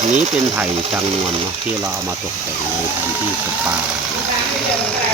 อันนี้เป็นไผ่จังนวลเนาะที่เราเอามาตกแต่งในทำที่สปา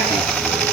ที่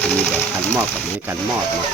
จะมีแบบกันมอดกับไม้กันมอดเนาะ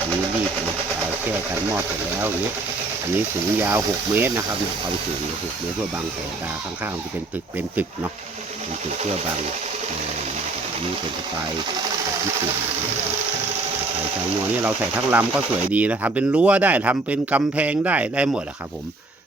อันนี้รีดเนาะเอาแค่กันมอดเสร็จแล้วอย่างเงี้ยอันนี้สูงยาว6เมตรนะครับเนี่ยความสูง6เมตรเพื่อบังสายตาข้างๆมันจะเป็นตึกเป็นตึกเนาะเป็นตึกเพื่อบังอันนี้เป็นสไตล์ญี่ปุ่นไผ่จังนวลนี่เราใส่ทั้งลำก็สวยดีนะทำเป็นรั้วได้ทำเป็นกำแพงได้ได้หมดอะครับผม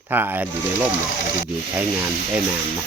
ถ้าอยู่ในร่มเนี่ยอาจจะอยู่ใช้งานได้นานนะ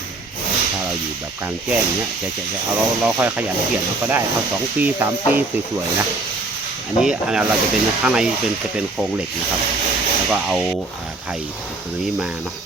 ถ้าเราอยู่แบบกลางแจ้งเนี้ยจะจะจะเอาเราเราค่อยขยันเปลี่ยนเราก็ได้เอาสองปีสามปีสวยๆนะอันนี้อันเราจะเป็นข้างในเป็นจะเป็นโครงเหล็กนะครับ แล้วก็เอาไผ่ตัวนี้มาเนาะ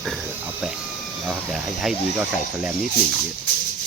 เอาแปะแล้วแต่ให้ให้ดีก็ใส่แสแลมนิดหนึ่งเนี่ย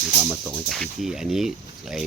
แล้วก็เอามาส่งให้กับพี่ๆอันนี้ไอ้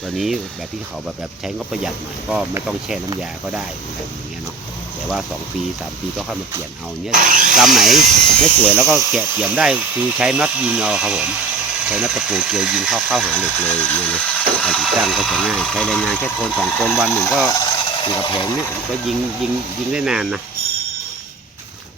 ตัวนี้แบบที่เขาแบบแบบใช้งบประหยัดหน่อยก็ไม่ต้องแช่น้ำยาก็ได้อะไรอย่างเงี้ยเนาะ แต่ว่า2ปี3ปีก็ค่อยมาเปลี่ยนเอาเนี้ยลำไหนไม่สวยแล้วก็แกะเปลี่ยนได้คือใช้น็อตยิงเอาครับผมใช้น็อตตะปูเกลียวยิงเข้าเข้าหาเหล็กเลยอย่างเงี้ยนะการติดตั้งก็จะง่ายใช้แรงงานแค่คนสองคนวันหนึ่งก็หนึ่งกระแพงเนี่ยก็ยิงยิงยิงได้นานนะ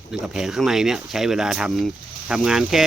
หนึ่งกระแพงข้างในเนี่ยใช้เวลาทำทำงานแค่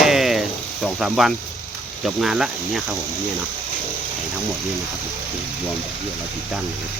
สองสามวันจบงานละอย่างเงี้ยครับผมเนี่ยเนาะแผงทั้งหมดเนี่ยนะครับรวมที่เราติดตั้งนะ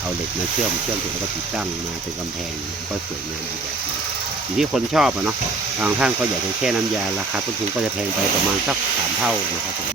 เอาเหล็กมาเชื่อมเชื่อมเสร็จแล้วก็ติดตั้งมาเป็นกำแพงก็สวยงามอีกแบบนึงอยู่ที่คนชอบอะเนาะบางท่านก็อยากจะแช่น้ำยาราคาต้นทุนก็จะแพงไปประมาณสักสามเท่านะครับผม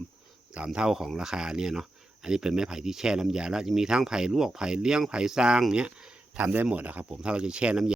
สามเท่าของราคาเนี่ยเนาะอันนี้เป็นไม้ไผ่ที่แช่น้ำยาแล้วจะมีทั้งไผ่ลวกไผ่เลี้ยงไผ่สร้างเนี้ยทำได้หมดนะครับผมถ้าเราจะแช่น้ำยา